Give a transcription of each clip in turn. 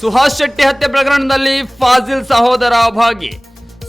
ಸುಹಾಸ್ ಶೆಟ್ಟಿ ಹತ್ಯೆ ಪ್ರಕರಣದಲ್ಲಿ ಫಾಜಿಲ್ ಸಹೋದರ ಭಾಗಿ.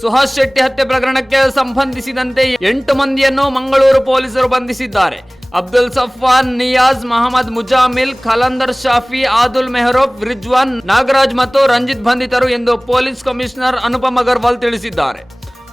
ಸುಹಾಸ್ ಶೆಟ್ಟಿ ಹತ್ಯೆ ಪ್ರಕರಣಕ್ಕೆ ಸಂಬಂಧಿಸಿದಂತೆ ಎಂಟು ಮಂದಿಯನ್ನು ಮಂಗಳೂರು ಪೊಲೀಸರು ಬಂಧಿಸಿದ್ದಾರೆ. ಅಬ್ದುಲ್ ಸಫಾನ್ ನಿಯಾಜ್ ಮಹಮ್ಮದ್, ಮುಜಾಮಿಲ್, ಖಲಂದರ್ ಶಾಫಿ, ಆದುಲ್ ಮೆಹರೋಫ್ ರಿಜ್ವಾನ್, ನಾಗರಾಜ್ ಮತ್ತು ರಂಜಿತ್ ಬಂಧಿತರು ಎಂದು ಪೊಲೀಸ್ ಕಮಿಷನರ್ ಅನುಪಮ್ ಅಗರ್ವಾಲ್ ತಿಳಿಸಿದ್ದಾರೆ.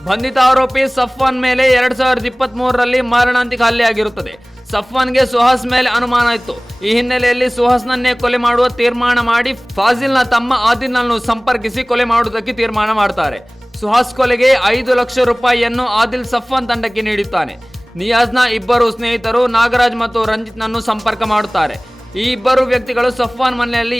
ಬಂಧಿತ ಆರೋಪಿ ಸಫ್ವಾನ್ ಮೇಲೆ ಎರಡ್ ಸಾವಿರದ ಇಪ್ಪತ್ತ್ ಮೂರರಲ್ಲಿ ಮಾರಣಾಂತಿಕ ಹಲ್ಲೆಯಾಗಿರುತ್ತದೆ ಸಫ್ವಾನ್ಗೆ ಸುಹಾಸ್ ಮೇಲೆ ಅನುಮಾನ ಇತ್ತು. ಈ ಹಿನ್ನೆಲೆಯಲ್ಲಿ ಸುಹಾಸ್ನನ್ನೇ ಕೊಲೆ ಮಾಡುವ ತೀರ್ಮಾನ ಮಾಡಿ ಫಾಜಿಲ್ನ ತಮ್ಮ ಆದಿಲ್ನನ್ನು ಸಂಪರ್ಕಿಸಿ ಕೊಲೆ ಮಾಡುವುದಕ್ಕೆ ತೀರ್ಮಾನ ಮಾಡ್ತಾರೆ. ಸುಹಾಸ್ ಕೊಲೆಗೆ ಐದು ಲಕ್ಷ ರೂಪಾಯಿಯನ್ನು ಆದಿಲ್ ಸಫ್ವಾನ್ ತಂಡಕ್ಕೆ ನೀಡುತ್ತಾನೆ ನಿಯಾಜ್ನ ಇಬ್ಬರು ಸ್ನೇಹಿತರು ನಾಗರಾಜ್ ಮತ್ತು ರಂಜಿತ್ನನ್ನು ಸಂಪರ್ಕ ಮಾಡುತ್ತಾರೆ. ಈ ಇಬ್ಬರು ವ್ಯಕ್ತಿಗಳು ಸಫ್ವಾನ್ ಮನೆಯಲ್ಲಿ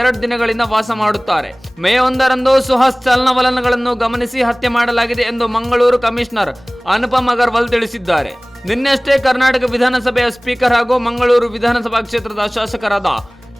ಎರಡು ದಿನಗಳಿಂದ ವಾಸ ಮಾಡುತ್ತಾರೆ. ಮೇ ಒಂದರಂದು ಸುಹಾಸ್ ಚಲನವಲನಗಳನ್ನು ಗಮನಿಸಿ ಹತ್ಯೆ ಮಾಡಲಾಗಿದೆ ಎಂದು ಮಂಗಳೂರು ಕಮಿಷನರ್ ಅನುಪಮ್ ಅಗರ್ವಾಲ್ ತಿಳಿಸಿದ್ದಾರೆ. ನಿನ್ನೆಷ್ಟೇ ಕರ್ನಾಟಕ ವಿಧಾನಸಭೆಯ ಸ್ಪೀಕರ್ ಹಾಗೂ ಮಂಗಳೂರು ವಿಧಾನಸಭಾ ಕ್ಷೇತ್ರದ ಶಾಸಕರಾದ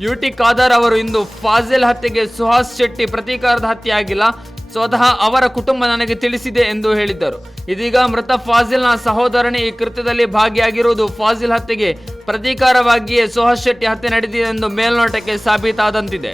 ಯುಟಿ ಖಾದರ್ ಅವರು ಇಂದು ಫಾಜಿಲ್ ಹತ್ಯೆಗೆ ಸುಹಾಸ್ ಶೆಟ್ಟಿ ಪ್ರತೀಕಾರದ ಹತ್ಯೆ ಆಗಿಲ್ಲ ಸ್ವತಃ ಅವರ ಕುಟುಂಬ ನನಗೆ ತಿಳಿಸಿದೆ ಎಂದು ಹೇಳಿದ್ದರು. ಇದೀಗ ಮೃತ ಫಾಜಿಲ್ನ ಸಹೋದರನೇ ಈ ಕೃತ್ಯದಲ್ಲಿ ಭಾಗಿಯಾಗಿರುವುದು ಫಾಜಿಲ್ ಹತ್ಯೆಗೆ ಪ್ರತೀಕಾರವಾಗಿಯೇ ಸುಹಾಸ್ ಶೆಟ್ಟಿ ಹತ್ಯೆ ನಡೆದಿದೆ ಎಂದು ಮೇಲ್ನೋಟಕ್ಕೆ ಸಾಬೀತಾದಂತಿದೆ.